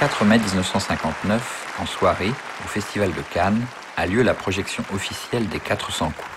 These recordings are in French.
4 mai 1959, en soirée, au Festival de Cannes, a lieu la projection officielle des 400 coups.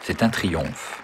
C'est un triomphe.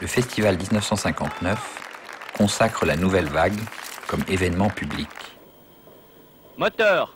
Le Festival 1959 consacre la nouvelle vague comme événement public. Moteur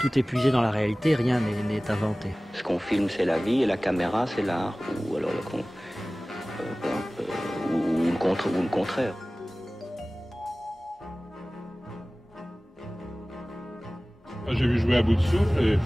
Tout est puisé dans la réalité, rien n'est inventé. Ce qu'on filme, c'est la vie, et la caméra, c'est l'art, ou alors le, le contre, ou le contraire. J'ai vu jouer à bout de souffle et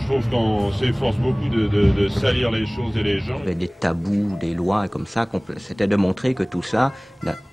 je trouve qu'on s'efforce beaucoup de, de- de salir les choses et les gens. Il y avait des tabous, des lois comme ça. C'était de montrer que tout ça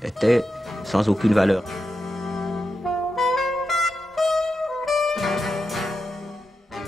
était sans aucune valeur.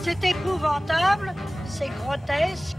C'est épouvantable, c'est grotesque.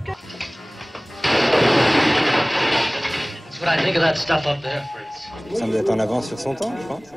I think of that stuff up there, Fritz. Ça doit être en avance sur son temps, je pense.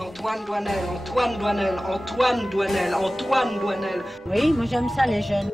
Antoine Douanel, Antoine Douanel, Antoine Douanel, Antoine Douanel. Oui, moi j'aime ça les jeunes.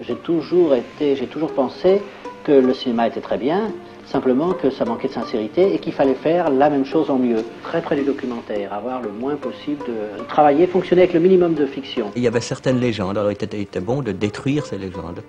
J'ai toujours été, j'ai toujours pensé que le cinéma était très bien, simplement que ça manquait de sincérité et qu'il fallait faire la même chose en mieux, très près du documentaire, avoir le moins possible de travailler, fonctionner avec le minimum de fiction. Il y avait certaines légendes, alors il était, bon de détruire ces légendes.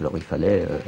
Alors il fallait euh,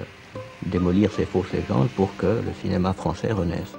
démolir ces fausses légendes pour que le cinéma français renaisse.